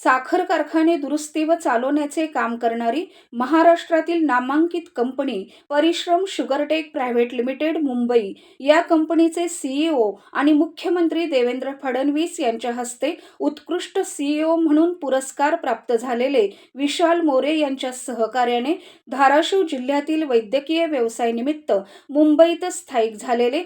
साखर कारखाने दुरुस्ती व चालवण्याचे काम करणारी महाराष्ट्रातील नामांकित कंपनी परिश्रम शुगरटेक प्रायव्हेट लिमिटेड मुंबई. या कंपनीचे सीईओ आणि मुख्यमंत्री देवेंद्र फडणवीस यांच्या हस्ते उत्कृष्ट सीईओ म्हणून पुरस्कार प्राप्त झालेले विशाल मोरे यांच्या सहकार्याने धाराशिव जिल्ह्यातील वैद्यकीय व्यवसायानिमित्त मुंबईत स्थायिक झालेले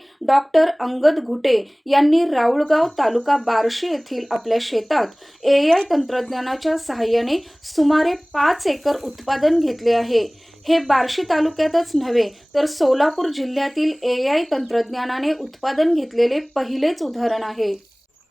डॉक्टर अंगद घुटे यांनी राऊळगाव तालुका बार्शी येथील आपल्या शेतात ए आय तंत्रज्ञानाच्या सहाय्याने सुमारे पाच एकर उत्पादन घेतले आहे. हे बार्शी तालुक्यातच नव्हे तर सोलापूर जिल्ह्यातील ए आय तंत्रज्ञानाने उत्पादन घेतलेले पहिलेच उदाहरण आहे.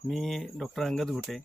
मी डॉक्टर अंगद घुटे.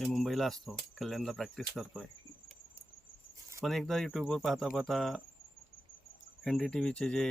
मी मुंबईला असतो कल्याणला प्रॅक्टिस करतो आहे पण एकदा यूट्यूबवर पाहता पाहता एन डी टी व्हीचे जे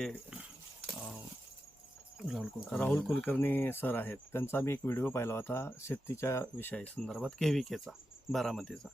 राहुल राहुल कुलकर्णी सर आहेत. त्यांचा मी एक व्हिडिओ पाहिला होता शेतीच्या विषयी संदर्भात के व्ही केचा बारामतीचा.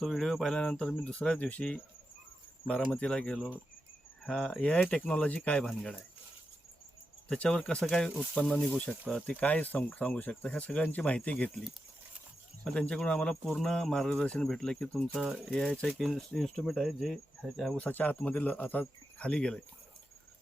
तो व्हिडिओ पाहिल्यानंतर मी दुसऱ्याच दिवशी बारामतीला गेलो. ह्या ए आय टेक्नॉलॉजी काय भानगड आहे? त्याच्यावर कसं काय उत्पन्न निघू शकतं? ते काय सांग सांगू शकतं? ह्या सगळ्यांची माहिती घेतली. मग त्यांच्याकडून आम्हाला पूर्ण मार्गदर्शन भेटलं की तुमचं ए आयचं एक इन्स्ट्रुमेंट आहे जे ह्याच्या ऊसाच्या आतमध्ये ल आता खाली गेलं आहे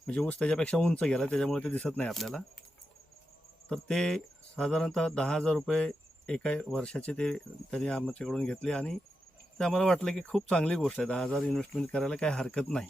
म्हणजे ऊस त्याच्यापेक्षा उंच गेला त्याच्यामुळे ते दिसत नाही आपल्याला. तर ते साधारणतः दहा हजार रुपये एका वर्षाचे ते त्यांनी आमच्याकडून घेतले आणि ते आम्हाला वाटलं की खूप चांगली गोष्ट आहे. दहा हजार इन्व्हेस्टमेंट करायला काही हरकत नाही.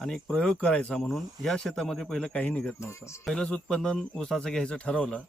आणि एक प्रयोग करायचा म्हणून या शेतामध्ये पहिलं काही निघत नव्हतं. पहिलंच उत्पादन ऊसाचं घ्यायचं ठरवलं.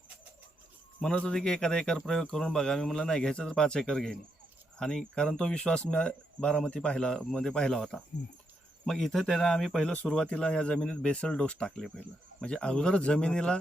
म्हणत होते की एखादा एकर प्रयोग करून बघा. मी मला नाही घ्यायचं तर पाच एकर घेईन. आणि कारण तो विश्वास मी बारामती पाहिला मध्ये पाहिला होता. मग इथं त्यांना आम्ही पहिलं सुरुवातीला या जमिनीत बेसल डोस टाकले पहिलं. म्हणजे अगोदर जमिनीला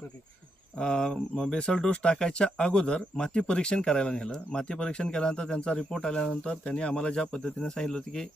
बेसल डोस टाकायच्या अगोदर माती परीक्षण करायला नेलं. माती परीक्षण केल्यानंतर त्यांचा रिपोर्ट आल्यानंतर त्यांनी आम्हाला ज्या पद्धतीने सांगितलं होतं की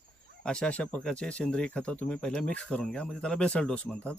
अशा अशा प्रकारचे सेंद्रिय खतं तुम्ही पहिले मिक्स करून घ्या. म्हणजे त्याला बेसल डोस म्हणतात.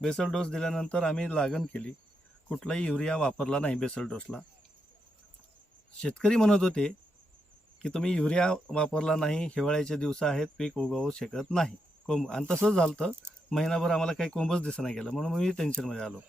बेसल डोस दिल्यानंतर आम्ही लागण केली. कुठलाही युरिया वापरला नाही बेसल डोसला. शेतकरी म्हणत होते की तुम्ही युरिया वापरला नाही हिवाळ्याचे दिवस आहेत पीक उगवू शकत नाही. कोंब आणि तसंच झालं तर महिनाभर आम्हाला काही कोंबच दिसना गेलं. म्हणून मी टेन्शनमध्ये आलो.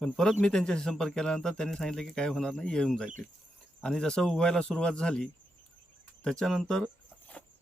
पण परत मी त्यांच्याशी संपर्क केल्यानंतर त्यांनी सांगितलं की काय होणार नाही येऊन जातील आणि जसं उगवायला सुरुवात झाली त्याच्यानंतर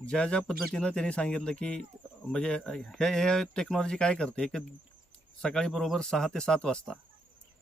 ज्या ज्या पद्धतीनं त्यांनी सांगितलं की म्हणजे हे हे टेक्नॉलॉजी काय करते? की सकाळी बरोबर सहा ते सात वाजता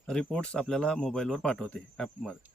रिपोर्ट्स आपल्याला मोबाईलवर पाठवते ॲपमध्ये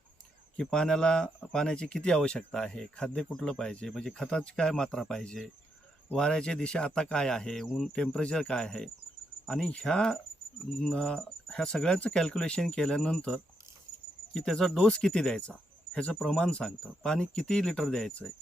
की पाण्याला पाण्याची किती आवश्यकता आहे? खाद्य कुठलं पाहिजे? म्हणजे खताची काय मात्रा पाहिजे? वाऱ्याची दिशा आता काय आहे? ऊन टेम्परेचर काय आहे? आणि ह्या न- ह्या सगळ्यांचं कॅल्क्युलेशन केल्यानंतर की त्याचा डोस किती द्यायचा? ह्याचं प्रमाण सांगतं. पाणी किती लिटर द्यायचं आहे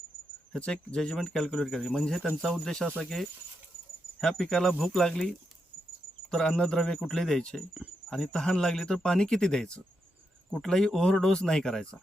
ह्याचं एक जजमेंट कॅल्क्युलेट करायचं. म्हणजे त्यांचा उद्देश असा की ह्या पिकाला भूक लागली तर अन्नद्रव्य कुठले द्यायचे? आणि तहान लागली तर पाणी किती द्यायचं? कुठलाही ओव्हरडोस नाही करायचा.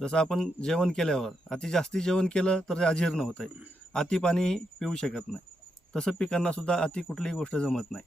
जसं आपण जेवण केल्यावर अति जास्ती जेवण केलं तर ते अजीर्ण होतं आहे अति पाणी पिऊ शकत नाही. तसं पिकांनासुद्धा अति कुठलीही गोष्ट जमत नाही.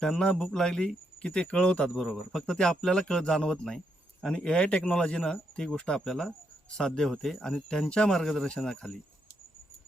त्यांना भूक लागली की ते कळवतात बरोबर. फक्त ते आपल्याला कळ जाणवत नाही आणि ए आय टेक्नॉलॉजीनं ती गोष्ट आपल्याला साध्य होते आणि त्यांच्या मार्गदर्शनाखाली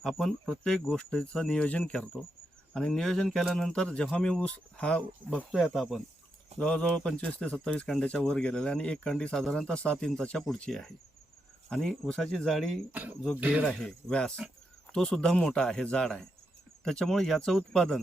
आपण प्रत्येक गोष्टीचं नियोजन करतो आणि नियोजन केल्यानंतर जेव्हा मी ऊस हा बघतोय आता आपण जवळजवळ पंचवीस ते सत्तावीस कांड्याच्या वर गेलेला आणि एक कांडी साधारणतः सात इंचाच्या पुढची आहे. आणि ऊसाची जाडी जो घेर आहे व्यास तो सुद्धा मोठा आहे जाड आहे. त्याच्यामुळे याचं उत्पादन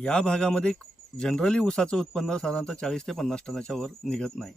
या भागामध्ये जनरली ऊसाचं उत्पन्न साधारणतः चाळीस ते पन्नास टनाच्या वर निघत नाही.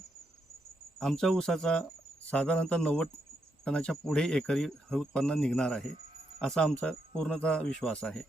आमच्या ऊसाचा साधारणतः नव्वद टनाच्या पुढे एकरी हे उत्पन्न निघणार आहे असा आमचा पूर्णतः विश्वास आहे.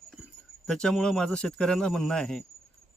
त्याच्यामुळं माझं शेतकऱ्यांना म्हणणं आहे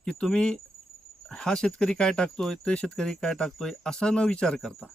की तुम्ही हा शेतकरी काय टाकतोय ते शेतकरी काय टाकतोय असा न विचार करता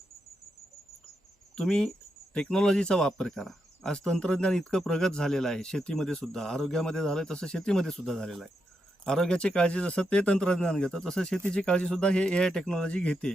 तुम्ही टेक्नॉलॉजीचा वापर करा. आज तंत्रज्ञान इतकं प्रगत झालेलं आहे शेतीमध्ये सुद्धा. आरोग्यामध्ये झालं आहे तसं शेतीमध्ये सुद्धा झालेलं आहे. आरोग्याची काळजी जसं ते तंत्रज्ञान घेतं तसं शेतीची काळजी सुद्धा हे ए आय टेक्नॉलॉजी घेते.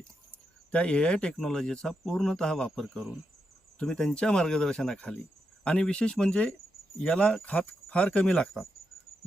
त्या ए आय टेक्नॉलॉजीचा पूर्णतः वापर करून तुम्ही त्यांच्या मार्गदर्शनाखाली आणि विशेष म्हणजे याला खात फार कमी लागतात.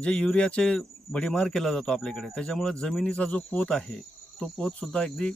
जे युरियाचे भडीमार केला जातो आपल्याकडे त्याच्यामुळं जमिनीचा जो पोत आहे तो पोतसुद्धा अगदी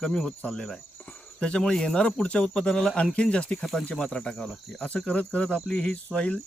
कमी होत चाललेला आहे. त्याच्यामुळे येणारं पुढच्या उत्पादनाला आणखीन जास्ती खतांची मात्रा टाकावी लागते. असं करत करत आपली ही सॉईल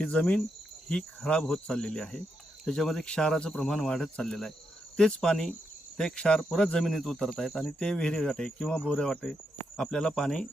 ही जमीन ही खराब होत चाललेली आहे. त्याच्यामध्ये क्षाराचं प्रमाण वाढत चाललेलं आहे. तेच पाणी ते क्षार परत जमिनीत उतरत आहेत आणि ते विहिरी वाटे किंवा बोरे वाटे आपल्याला पाणी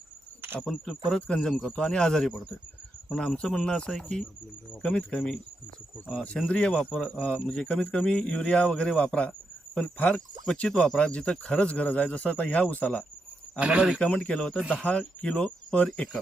आपण परत कंजम करतो आणि आजारी पडतोय. पण आमचं म्हणणं असं आहे की कमीत कमी सेंद्रिय वापर म्हणजे कमीत कमी युरिया वगैरे वापरा पण फार क्वचित वापरा जिथं खरंच गरज आहे. जसं आता ह्या उसाला आम्हाला रिकमेंड केलं होतं दहा किलो पर एकर.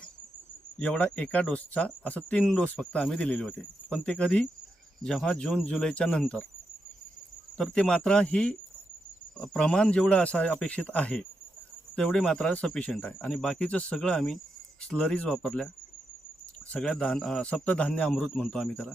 एवढा एका डोसचा असं तीन डोस फक्त आम्ही दिलेले होते. पण ते कधी जेव्हा जून जुलैच्या नंतर. तर ते मात्रा ही प्रमाण जेवढं असं अपेक्षित आहे तेवढी मात्रा सफिशियंट आहे. आणि बाकीचं सगळं आम्ही स्लरीज वापरल्या. सगळ्या धान सप्तधान्य अमृत म्हणतो आम्ही त्याला.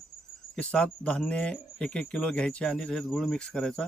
की सात धान्य एक एक किलो घ्यायचे आणि त्याच्यात गुळ मिक्स करायचा.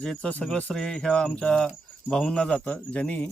ज्याचं सगळं श्रेय ह्या आमच्या भाऊंना जातं. ज्यांनी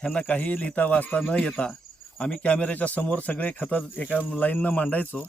ह्यांना काही लिहिता वाचता न येता आम्ही कॅमेऱ्याच्या समोर सगळे खतं एका लाईननं मांडायचो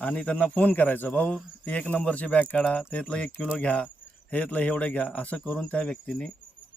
आणि त्यांना फोन करायचो भाऊ ते एक नंबरची बॅग काढा त्यातलं एक किलो घ्या ह्यातलं एवढं घ्या. असं करून त्या व्यक्तीने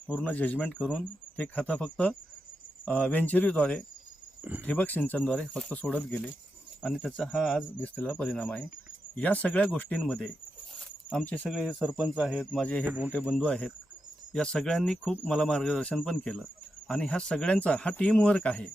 पूर्ण जजमेंट करून ते खतं फक्त वेंचुरीद्वारे ठिबक सिंचनद्वारे फक्त सोडत गेले. आणि त्याचा हा आज दिसलेला परिणाम आहे. या सगळ्या गोष्टींमध्ये आमचे सगळे सरपंच आहेत माझे हे मोठे बंधू आहेत या सगळ्यांनी खूप मला मार्गदर्शन पण केलं. आणि ह्या सगळ्यांचा हा टीमवर्क आहे.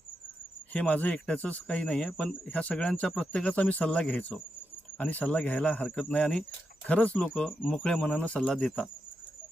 हे माझं एकट्याचंच काही नाही आहे पण ह्या सगळ्यांच्या प्रत्येकाचा मी सल्ला घ्यायचो. आणि सल्ला घ्यायला हरकत नाही आणि खरंच लोक मोकळ्या मनानं सल्ला देतात.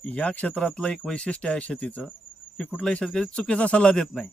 या क्षेत्रातलं एक वैशिष्ट्य आहे शेतीचं की कुठलाही शेतकरी चुकीचा सल्ला देत नाही.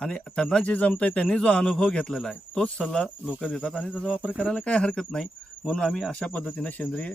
आणि त्यांना जे जमतंय त्यांनी जो अनुभव घेतलेला आहे तोच सल्ला लोक देतात आणि त्याचा वापर करायला काही हरकत नाही. म्हणून आम्ही अशा पद्धतीने सेंद्रिय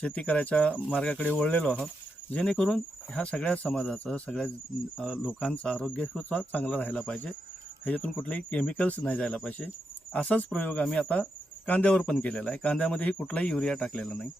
शेती करायच्या मार्गाकडे वळलेलो आहोत. जेणेकरून ह्या सगळ्या समाजाचं सगळ्या लोकांचं आरोग्य सुद्धा चांगलं राहायला पाहिजे. ह्याच्यातून कुठलेही केमिकल्स नाही जायला पाहिजे. असाच प्रयोग आम्ही आता कांद्यावर पण केलेला आहे. कांद्यामध्येही कुठलाही युरिया टाकलेला नाही.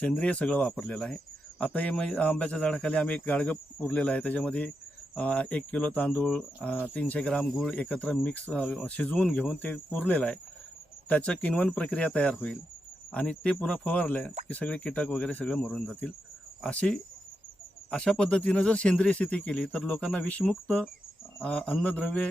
सेंद्रिय सगळं वापरलेलं आहे. आता हे मग आंब्याच्या झाडाखाली आम्ही एक गाडगं पुरलेलं आहे. त्याच्यामध्ये एक किलो तांदूळ तीनशे ग्राम गूळ एकत्र मिक्स शिजवून घेऊन ते पुरलेलं आहे. त्याचं किनवण प्रक्रिया तयार होईल. आणि ते पुन्हा फवारलं की सगळे कीटक वगैरे सगळे मरून जातील. अशी अशा पद्धतीनं जर सेंद्रिय शेती केली तर लोकांना विषमुक्त अन्नद्रव्ये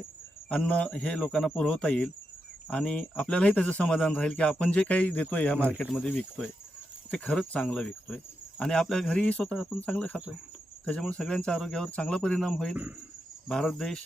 अन्न हे लोकांना पुरवता येईल आणि आपल्यालाही त्याचं समाधान राहील की आपण जे काही देतोय या मार्केटमध्ये विकतोय ते खरंच चांगलं विकतोय आणि आपल्या घरीही स्वतः आपण चांगलं खातोय. त्याच्यामुळे सगळ्यांच्या आरोग्यावर चांगला परिणाम होईल. भारत देश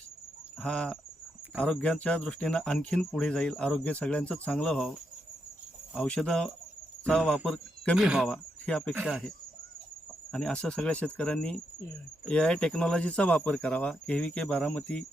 हा आरोग्याच्या दृष्टीनं आणखीन पुढे जाईल. आरोग्य सगळ्यांचं चांगलं व्हावं. औषधाचा वापर कमी व्हावा ही अपेक्षा आहे. आणि असं सगळ्या शेतकऱ्यांनी ए आय टेक्नॉलॉजीचा वापर करावा के व्ही के बारामती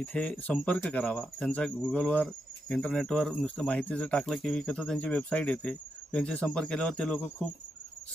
इथे संपर्क करावा. त्यांचा गुगलवर इंटरनेटवर नुसतं माहिती जर टाकलं के व्ही के तर त्यांची वेबसाईट येते. त्यांचे संपर्क केल्यावर ते लोक खूप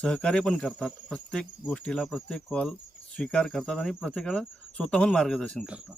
सहकार्य पण करतात. प्रत्येक गोष्टीला प्रत्येक कॉल स्वीकार करतात आणि प्रत्येकाला स्वतःहून मार्गदर्शन करतात.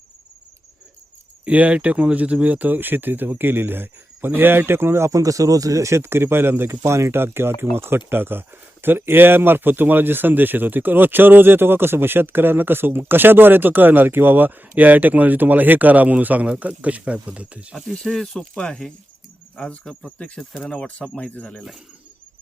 ए आय टेक्नॉलॉजी तुम्ही आता शेती केलेली आहे. पण ए आय टेक्नॉलॉजी आपण कसं रोज शेतकरी पहिल्यांदा की पाणी टाका किंवा खत टाका. तर ए आय मार्फत तुम्हाला जे संदेश येतो ते रोजच्या रोज येतो का कसं? मग शेतकऱ्यांना कसं कशाद्वारे तो कळणार की बाबा ए आय टेक्नॉलॉजी तुम्हाला हे करा म्हणून सांगणार? का कशी काय पद्धत अतिशय सोपं आहे. आज का प्रत्येक शेतकऱ्यांना व्हॉट्सअप माहिती झालेलं आहे.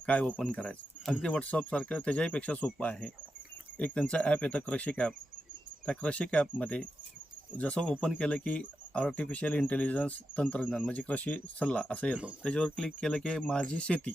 काय ओपन करायचं? अगदी व्हॉट्सअपसारखं त्याच्याहीपेक्षा सोपं आहे. एक त्यांचं ॲप येतं कृषिक ॲप त्या कृषिक ॲपमध्ये जसं ओपन केलं की आर्टिफिशियल इंटेलिजन्स तंत्रज्ञान म्हणजे कृषी सल्ला असं येतो. त्याच्यावर क्लिक केलं की माझी शेती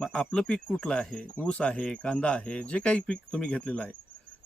मग आपलं पीक कुठलं आहे? ऊस आहे कांदा आहे जे काही पीक तुम्ही घेतलेलं आहे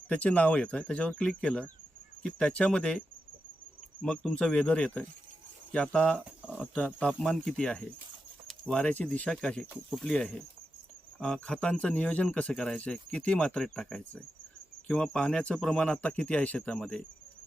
त्याचे नाव येतं त्याच्यावर क्लिक केलं की त्याच्यामध्ये मग तुमचं वेदर येतं की आता त- तापमान किती आहे? वाऱ्याची दिशा कशी कु- कुठली आहे? खतांचं नियोजन कसं करायचं आहे किती मात्रेत टाकायचं आहे किंवा पाण्याचं प्रमाण आता किती आहे शेतामध्ये?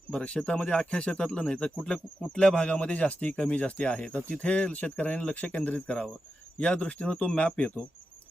बरं शेतामध्ये अख्ख्या शेतातलं नाही तर कुठल्या कुठल्या भागामध्ये जास्ती कमी जास्ती आहे? तर तिथे शेतकऱ्यांनी लक्ष केंद्रित करावं. या दृष्टीनं तो मॅप येतो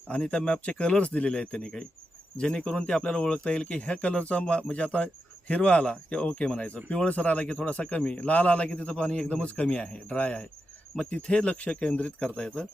आणि त्या मॅपचे कलर्स दिलेले आहेत त्यांनी काही. जेणेकरून ते आपल्याला ओळखता येईल की ह्या कलरचा म्हणजे आता हिरवा आला की ओके म्हणायचं. पिवळसर आला की थोडासा कमी. लाल आला की तिथं पाणी एकदमच कमी आहे ड्राय आहे. मग तिथे लक्ष केंद्रित करता येतं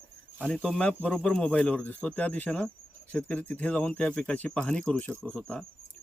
आणि तो मॅप बरोबर मोबाईलवर दिसतो. त्या दिशेनं शेतकरी तिथे जाऊन त्या पिकाची पाहणी करू शकतो स्वतः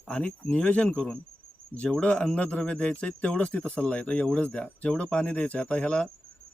आणि नियोजन करून जेवढं अन्नद्रव्य द्यायचं आहे तेवढंच तिथं सल्ला येतो एवढंच द्या. जेवढं पाणी द्यायचं आहे आता ह्याला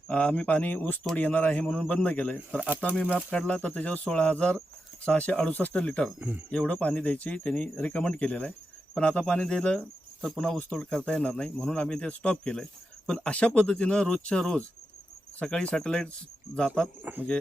आम्ही पाणी ऊस तोड येणार आहे म्हणून बंद केलं आहे तर आता मी मॅप काढला तर त्याच्यावर सोळा हजार सहाशे अडुसष्ट लिटर. एवढं पाणी द्यायची त्यांनी रिकमेंड केलेलं आहे. पण आता पाणी दिलं तर पुन्हा ऊसतोड करता येणार नाही. म्हणून आम्ही ते स्टॉप केलं आहे पण अशा पद्धतीनं रोजच्या रोज सकाळी सॅटेलाईट्स जातात. म्हणजे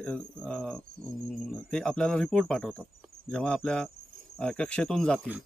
ते आपल्याला रिपोर्ट पाठवतात. जेव्हा आपल्या कक्षेतून जातील.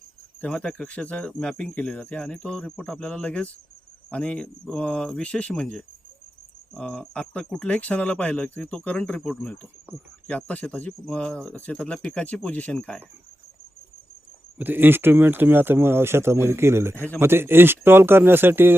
तेव्हा त्या कक्षेचं मॅपिंग केली जाते आणि तो रिपोर्ट आपल्याला लगेच आणि विशेष म्हणजे आत्ता कुठल्याही क्षणाला पाहिलं की तो करंट रिपोर्ट मिळतो. की आत्ता शेताची शेतातल्या पिकाची पोझिशन काय ते इन्स्ट्रुमेंट तुम्ही आता शेतामध्ये केलेलं आहे. मग ते इन्स्टॉल करण्यासाठी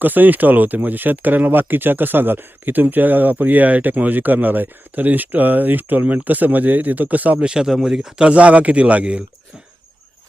कसं इन्स्टॉल होते? म्हणजे शेतकऱ्यांना बाकीच्या कसं सांगाल? की तुमच्या आपण ए आय टेक्नॉलॉजी करणार आहे. तर इन्स्ट इन्स्टॉलमेंट कसं म्हणजे तिथं कसं आपल्या शेतामध्ये त्याला जागा किती लागेल?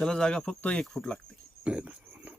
त्याला जागा फक्त एक फूट लागते.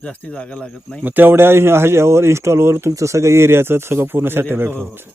जास्ती जागा लागत नाही. मग तेवढ्या ह्याच्यावर इन्स्टॉलवर तुमचं सगळं एरियाचं सगळं पूर्ण सॅटेलाइट cover होतं. होतो.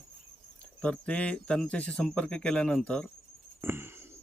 तर ते त्यांच्याशी संपर्क केल्यानंतर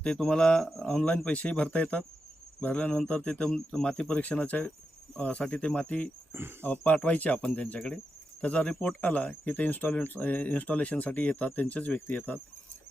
ते तुम्हाला ऑनलाईन पैसेही भरता येतात. भरल्यानंतर ते तुम माती परीक्षणाच्या साठी ते माती पाठवायची आपण त्यांच्याकडे. त्याचा रिपोर्ट आला की ते इन्स्टॉल इन्स्टॉलेशनसाठी येतात त्यांचेच व्यक्ती येतात.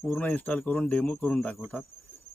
पूर्ण इन्स्टॉल करून डेमो करून दाखवतात.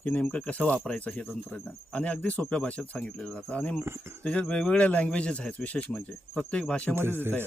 की नेमकं कसं वापरायचं हे तंत्रज्ञान आणि अगदी सोप्या भाषेत सांगितलेलं जातं आणि त्याच्यात वेगवेगळ्या लँग्वेजेस आहेत विशेष म्हणजे प्रत्येक भाषेमध्ये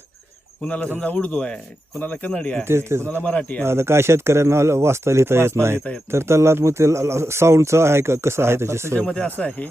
कुणाला समजा उर्दू आहे कुणाला कन्नडी आहे. कुणाला मराठी आहे काय शेतकऱ्यांना वाचता लिहिता येत नाही तर. त्याला मग ते साऊंडचं आहे का कसं आहे? त्याच्यामध्ये असं आहे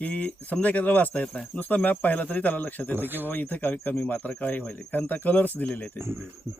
की समजा एखाद्याला वाचता येत नाही नुसता मॅप पाहिला तरी त्याला लक्षात येतं की बाबा इथे काय कमी मात्रा काय व्हायला कारण त्या कलर्स दिलेले आहेत.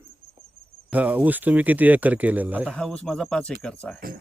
हा, ऊस तुम्ही किती एकर केलेला आहे हा ऊस माझा पाच एकरचा आहे.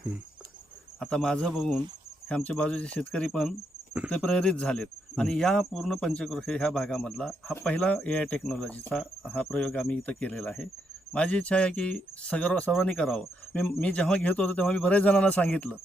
आता माझं बघून हे आमच्या बाजूचे शेतकरी पण ते प्रेरित झालेत. आणि या पूर्ण पंचक्रोशी ह्या भागामधला हा पहिला ए आय टेक्नॉलॉजीचा हा प्रयोग आम्ही इथं केलेला आहे. माझी इच्छा आहे की सगळं सर्वांनी करावं. मी मी जेव्हा घेत होतो तेव्हा मी बऱ्याच जणांना सांगितलं.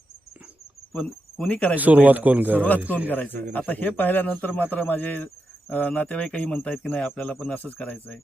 पण कोणी करायचं सुरुवात? कोण सुरुवात करायची? कोण करायचं? आता हे पाहिल्यानंतर मात्र माझे नातेवाईकही म्हणतायत की नाही आपल्याला पण असंच करायचं आहे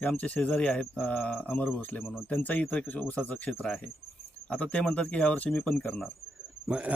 हे आमचे शेजारी आहेत अमर भोसले म्हणून. त्यांचंही इथं ऊसाचं क्षेत्र आहे. आता ते म्हणतात की यावर्षी मी पण करणार.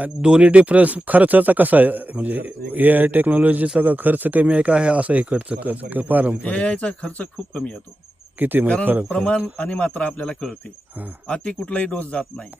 दोन्ही डिफरन्स खर्चाचा कसा आहे? म्हणजे ए आय टेक्नॉलॉजीचा का खर्च कमी आहे का? आहे असं इकडचं खर्च पारंपरिक? आयचा खर्च खूप कमी येतो. किती म्हणजे कारण फरक? पडतो? प्रमाण आणि मात्रा आपल्याला कळते. हा. अति कुठलाही डोस जात नाही.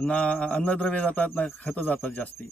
ना अन्नद्रव्य जातात ना खतं जातात जास्ती.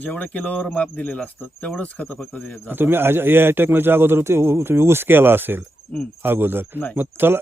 जेवढं किलोवर माप दिलेलं असतं तेवढंच खतं फक्त त्याच्यात जातात. तुम्ही ए आय टेक्नॉलॉजी अगोदर ते उ- तुम्ही ऊस केला असेल. अगोदर. नाही. मग त्याला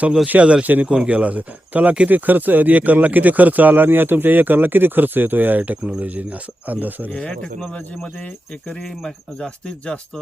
समजा शेजारच्याने कोण हो. केला असेल त्याला किती खर्च एकरला किती खर्च आला आणि या तुमच्या एकरला किती खर्च येतो आय टेक्नॉलॉजीने असं अंदाज सर टेक्नॉलॉजीमध्ये एकरी जास्तीत जास्त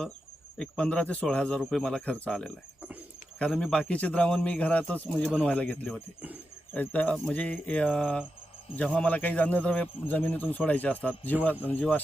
एक पंधरा ते सोळा हजार रुपये मला खर्च आलेला आहे. कारण मी बाकीचे द्रावण मी घरातच म्हणजे बनवायला घेतले होते. म्हणजे जेव्हा मला काही अन्नद्रव्य जमिनीतून सोडायचे असतात जीवा जीवा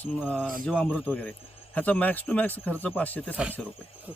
जीवामृत वगैरे ह्याचा मॅक्स टू मॅक्स खर्च पाचशे ते सातशे रुपये.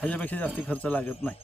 ह्याच्यापेक्षा जास्ती खर्च लागत नाही.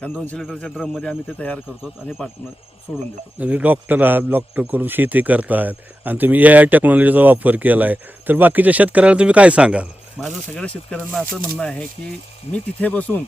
कारण दोनशे लिटरच्या ड्रममध्ये आम्ही ते तयार करतो आणि पाठवून सोडून देतो. तुम्ही डॉक्टर आहात डॉक्टर करून शेती करतायत आणि तुम्ही ए आय टेक्नॉलॉजीचा वापर केलाय. तर बाकीच्या शेतकऱ्याला तुम्ही काय सांगाल? माझं सगळ्या शेतकऱ्यांना असं म्हणणं आहे की मी तिथे बसून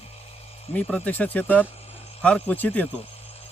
मी प्रत्यक्षात शेतात फार क्वचित येतो.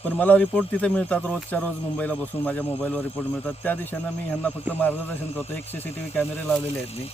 पण मला रिपोर्ट तिथे मिळतात रोजच्या रोज मुंबईला बसून माझ्या मोबाईलवर रिपोर्ट मिळतात. त्या दिशेनं मी ह्यांना फक्त मार्गदर्शन करतो. एक सी सी टी व्ही कॅमेरे लावलेले आहेत मी.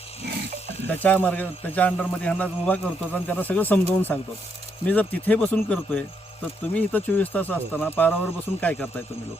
त्याच्या मार्ग त्याच्या अंडरमध्ये ह्यांना उभा करतो आणि त्यांना सगळं समजावून सांगतो. मी जर तिथे बसून करतोय तर तुम्ही इथं चोवीस तास असताना पारावर बसून काय करताय तुम्ही लोक?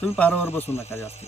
तुम्ही पारावर बसू नका जास्ती.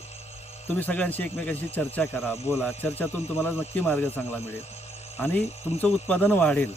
तुम्ही सगळ्यांशी एकमेकांशी चर्चा करा बोला. चर्चेतून तुम्हाला नक्की मार्ग चांगला मिळेल. आणि तुमचं उत्पादन वाढेल.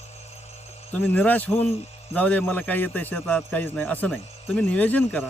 तुम्ही निराश होऊन जाऊ दे मला काही येतं शेतात काहीच नाही. असं नाही. तुम्ही नियोजन करा.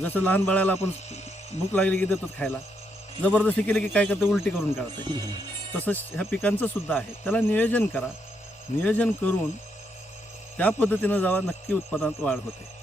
जसं लहान बाळाला आपण भूक लागली की देतो खायला जबरदस्ती केली की काय करते उलटी करून काढते तसंच ह्या पिकांचं सुद्धा आहे. त्याला नियोजन करा. नियोजन करून त्या पद्धतीनं जावा नक्की उत्पादनात वाढ होते.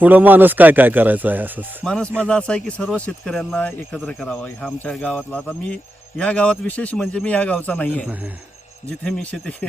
पुढं माणूस काय काय करायचं आहे असंच? मानस माझा असा आहे की सर्व शेतकऱ्यांना एकत्र करावं. ह्या आमच्या गावातला. आता मी या गावात विशेष म्हणजे मी या गावचा नाही आहे. जिथे मी शेती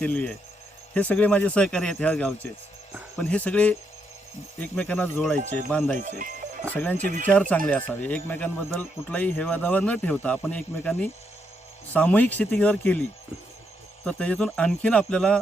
केली आहे. हे सगळे माझे सहकारी आहेत ह्या गावचे. पण हे सगळे एकमेकांना जोडायचे बांधायचे. सगळ्यांचे विचार चांगले असावे. एकमेकांबद्दल कुठलाही हेवादावा न ठेवता आपण एकमेकांनी सामूहिक शेती जर केली तर त्याच्यातून आणखीन आपल्याला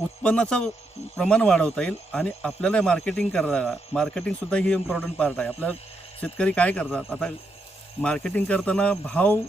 उत्पन्नाचं प्रमाण वाढवता येईल आणि आपल्याला मार्केटिंग करायला मार्केटिंगसुद्धा ही इम्पॉर्टंट पार्ट आहे. आपल्या शेतकरी काय करतात? आता मार्केटिंग करताना भाव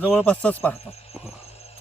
जवळपासचाच पाहतात.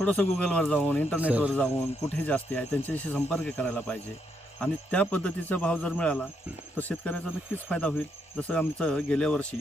थोडंसं गुगलवर जाऊन इंटरनेटवर जाऊन कुठे जास्ती आहे त्यांच्याशी संपर्क करायला पाहिजे. आणि त्या पद्धतीचा भाव जर मिळाला तर शेतकऱ्याचा नक्कीच फायदा होईल. जसं आमचं गेल्या वर्षी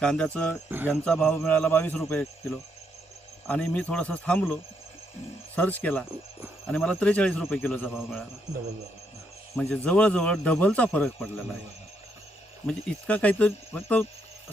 कांद्याचं यांचा भाव मिळाला बावीस रुपये किलो. आणि मी थोडासा थांबलो सर्च केला आणि मला त्रेचाळीस रुपये किलोचा भाव मिळाला. म्हणजे जवळजवळ डबलचा फरक पडलेला आहे. म्हणजे इतका काहीतरी फक्त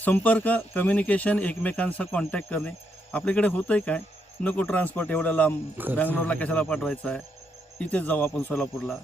संपर्क कम्युनिकेशन एकमेकांचा कॉन्टॅक्ट करणे आपल्याकडे होतंय काय? नको ट्रान्सपोर्ट एवढ्या लांब. बँगलोरला कशाला पाठवायचं आहे इथेच जाऊ आपण सोलापूरला.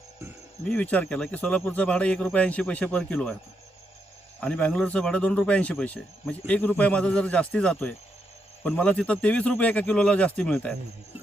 मी विचार केला की सोलापूरचं भाडं एक रुपये ऐंशी पैसे पर किलो आहे. आणि बँगलोरचं भाडं दोन रुपये ऐंशी पैसे. म्हणजे एक रुपया माझा जर जास्ती जातोय पण मला तिथं तेवीस रुपये एका किलोला जास्ती मिळत आहेत.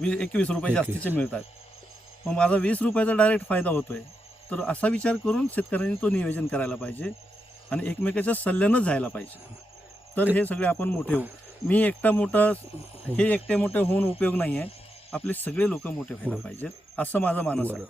वीस एकवीस रुपये. जास्तीचे मिळत आहेत. मग माझा वीस रुपयाचा डायरेक्ट फायदा होतोय. तर असा विचार करून शेतकऱ्यांनी तो नियोजन करायला पाहिजे आणि एकमेकाच्या सल्ल्यानंच जायला पाहिजे. तर हे सगळे आपण मोठे होऊ. मी एकटा मोठा हे एकटे मोठे होऊन उपयोग नाही आहे आपले सगळे लोक मोठे व्हायला. पाहिजेत असं माझं मानस आहे.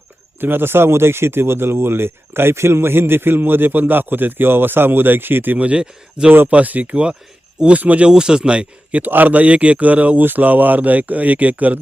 तुम्ही आता सामुदायिक शेतीबद्दल बोलले. काही फिल्म हिंदी फिल्ममध्ये पण दाखवतात की बाबा सामुदायिक शेती म्हणजे जवळपासची किंवा ऊस म्हणजे ऊसच नाही. की तो अर्धा एक एकर ऊस लावा अर्धा एक एक एकर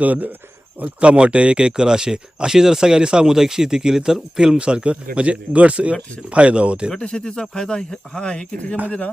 टमाटे एक एकर असे. अशी जर सगळ्यांनी सामुदायिक शेती केली तर फिल्मसारखं म्हणजे गट्स गटशेती. फायदा होते. गटशेतीचा फायदा हे- आहे की त्याच्यामध्ये ना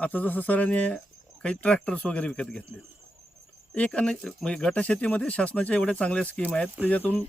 आता जसं सरांनी काही ट्रॅक्टर्स वगैरे विकत घेतले. एक अनेक म्हणजे गटशेतीमध्ये शासनाच्या एवढ्या चांगल्या स्कीम आहेत त्याच्यातून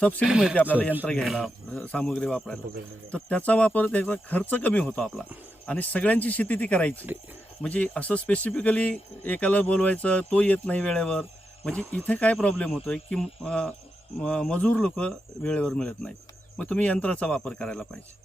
सबसिडी मिळते आपल्याला यंत्र घ्यायला सामुग्री वापरायला. तर त्याचा वापर त्याचा खर्च कमी होतो आपला. आणि सगळ्यांची शेती ती करायची. म्हणजे असं स्पेसिफिकली एकाला बोलवायचं तो येत नाही वेळेवर. म्हणजे इथे काय प्रॉब्लेम होतोय की अं, म- मजूर लोक वेळेवर मिळत नाहीत. मग तुम्ही यंत्राचा वापर करायला पाहिजे.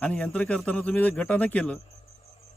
आणि यंत्र करताना तुम्ही जर गटानं केलं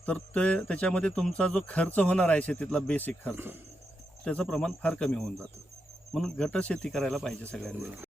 तर ते त्याच्यामध्ये तुमचा जो खर्च होणार आहे शेतीतला बेसिक खर्च त्याचं प्रमाण फार कमी होऊन जातं. म्हणून गट शेती करायला पाहिजे सगळ्यांनी.